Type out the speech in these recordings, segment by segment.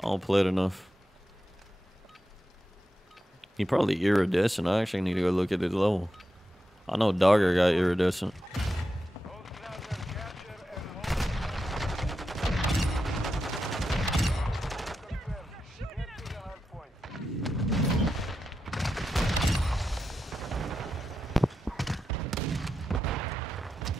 I don't play it enough. He probably iridescent. I actually need to go look at his level. I know Dogger got iridescent.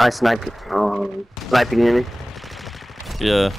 I sniped. Um, sniping enemy. Yeah.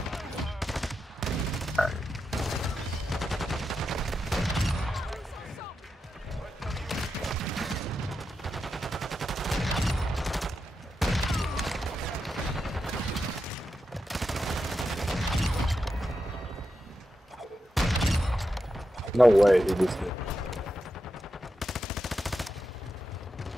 No way, he just did.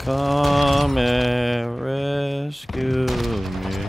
Come and rescue me.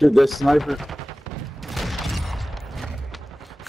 Dude, this sniper.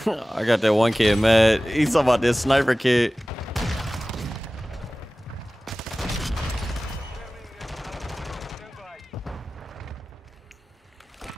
I got that one kid mad. He's talking about this sniper kid.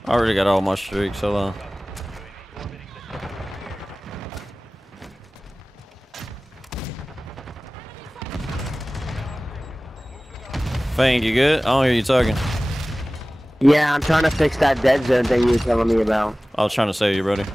I already got all my streaks. Hold on. Fang, you good? I don't hear you talking. Yeah, I'm trying to fix that dead zone thing you were telling me about. I was trying to save you, buddy.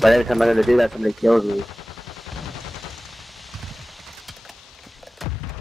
But every time I go to do that, somebody kills me.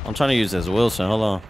I'm trying to use this Wheelson. Hold on.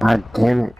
God damn it.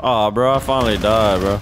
Aw, bro, I finally died, bro.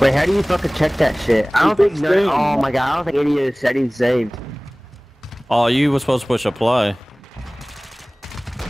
Wait, how do you fucking check that shit? I don't think it none, Oh my god, I don't think any of the settings saved. Oh, you were supposed to push apply.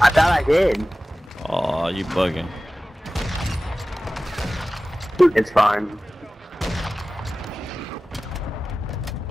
I thought I did. Oh, you bugging. It's fine.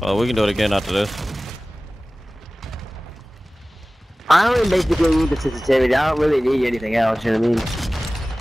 Oh, we can do it again after this. I only basically need the sensitivity. I don't really need anything else, you know what I mean?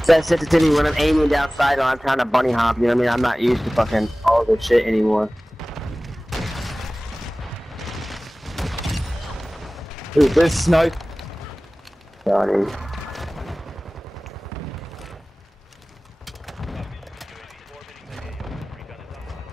That sensitivity when I'm aiming down sight or I'm trying to bunny hop, you know what I mean? I'm not used to fucking all this shit anymore. Dude, this sniper. Sorry.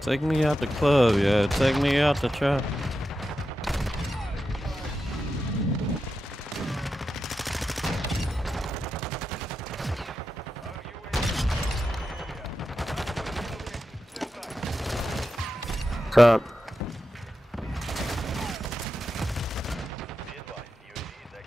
Take me out the club, yeah. Take me out the trap. What's up?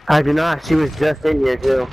I do not. She was just in here too.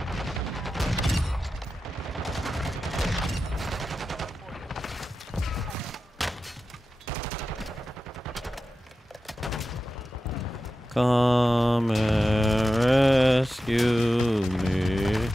Come and rescue me.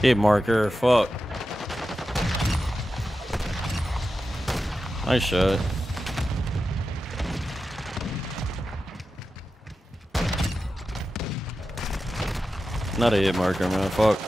Hit marker, fuck. Nice shot. Not a hit marker, man. Fuck.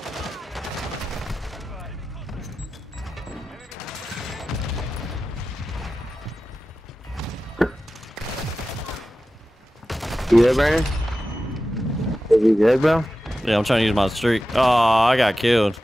You good, Brandon? Is you good, bro? Yeah, I'm trying to use my streak. Oh, I got killed.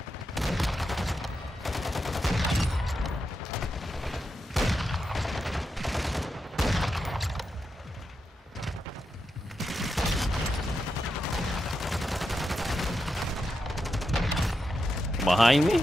Behind me?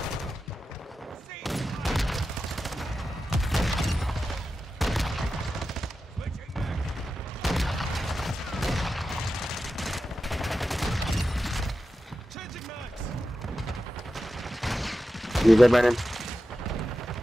You good, Brennan?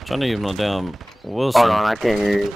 Trying to even know damn Wheelson. Hold on, I can't hear you.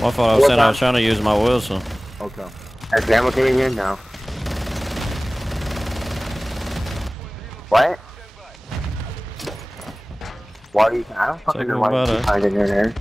My fault, I was saying? I was trying to use my Wheelson. Okay. That's ammo coming in now. Why you? I don't fucking know why you it. hiding in there.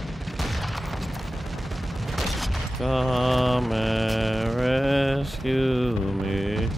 Come and rescue me.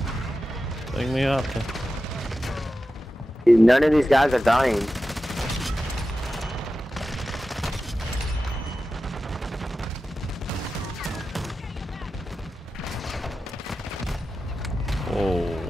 Take me there. Dude, None of these guys are dying. Oh.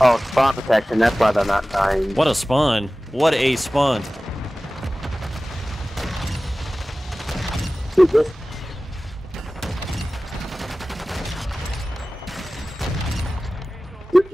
Oh, spawn protection. That's why they're not dying. What a spawn. What a spawn.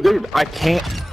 Dude. I can't.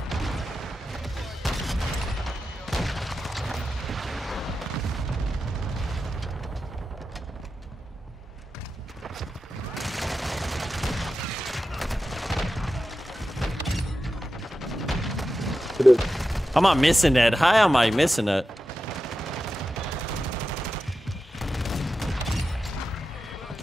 Dude, How am I missing that? How am I missing that?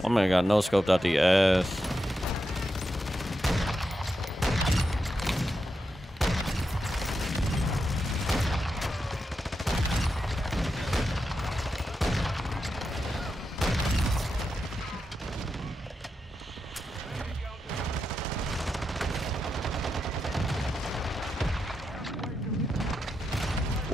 Oh my god, no scoped out the ass.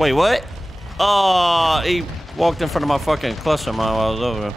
Wait, what? Oh, he walked in front of my fucking cluster mine while I was over there.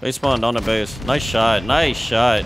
They spawned on the base. Nice shot. Nice shot.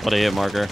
What a hit marker.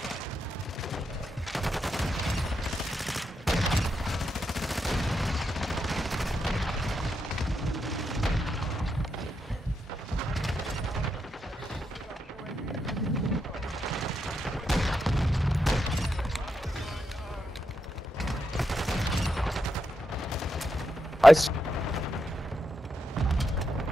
I.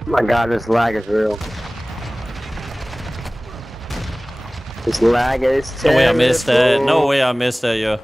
Oh my god, this lag is real. This lag is No way I missed that. No way I missed that, yo.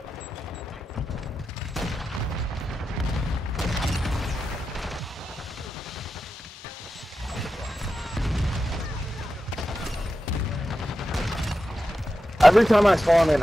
Every time I spawn in,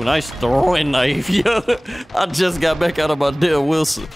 Ooh, nice throwing knife, yo. I just got back out of my damn Wheelson.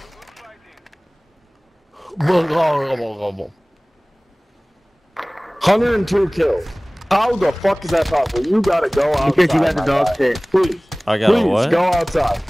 102 kills. How the fuck is that possible? You gotta go outside. Because you got the my dog shit. Please, I got a please what? go outside.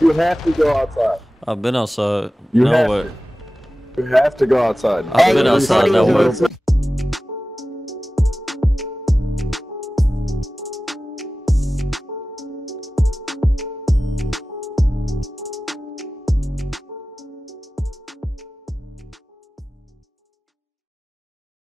You have to go outside. I've been outside. You no have way. to. You have to go outside. I've been Hey, outside you